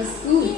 our school.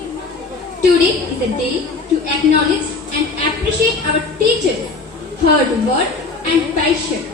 Today is a day to acknowledge and appreciate our teachers, hard work and passion,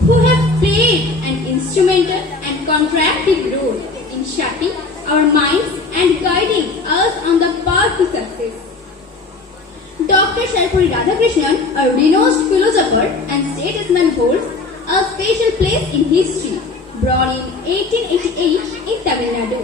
who have played an instrumental and contractive role in shaping our minds and guiding us on the path to success. Dr. Sharpuri Radhakrishnan, a renowned philosopher and statesman, holds a special place in history, born in 1888 in Tamil Nadu.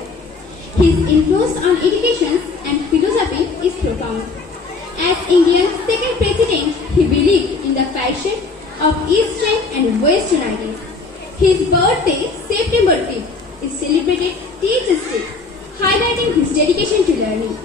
His influence on education and philosophy is profound. As India's second president, he believed in the fashion of Eastern and Western ideas. His birthday, September 5th, is celebrated Teachers Day, highlighting his dedication to learning.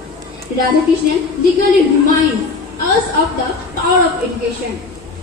Radhakrishnan regularly reminds us of the power of education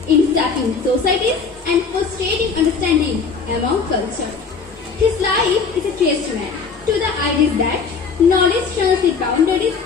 in shaping societies and fostering understanding among culture. His life is a testament to the idea that knowledge the boundaries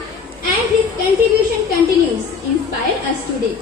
and his contribution continues inspire us today.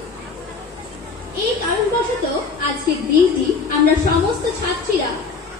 এই কারণবশত আজকের দিনটি আমরা সমস্ত ছাত্রীরা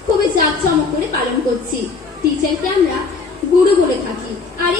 খুবই জাঁকজমক করে পালন করছি টিচারকে আমরা গুরু বলে থাকি আর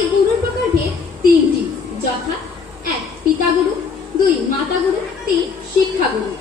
তিন শিক্ষা গুরু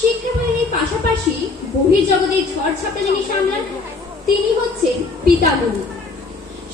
শিক্ষা বাহিনীর পাশাপাশি বহির্জগতের ঝড় ঝাপটা যিনি সামলান, তিনি হচ্ছেন পিতা গুরু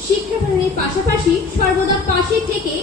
শিক্ষা বাহিনীর পাশাপাশি সর্বদা পাশে থেকে,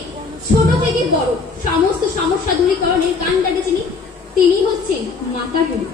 ছোট থেকে বড় সমস্ত সমস্যা দূরীকরণের কাণ্ডারে যিনি, তিনি হচ্ছেন মাতা গুরু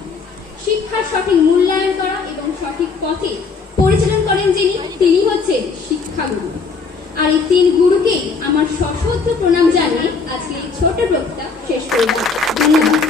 শিক্ষার সঠিক মূল্যায়ন করা এবং সঠিক পথে পরিচালন করেন যিনি, তিনি হচ্ছেন শিক্ষাগুরু। আর এই তিন গুরুকেই ধন্যবাদ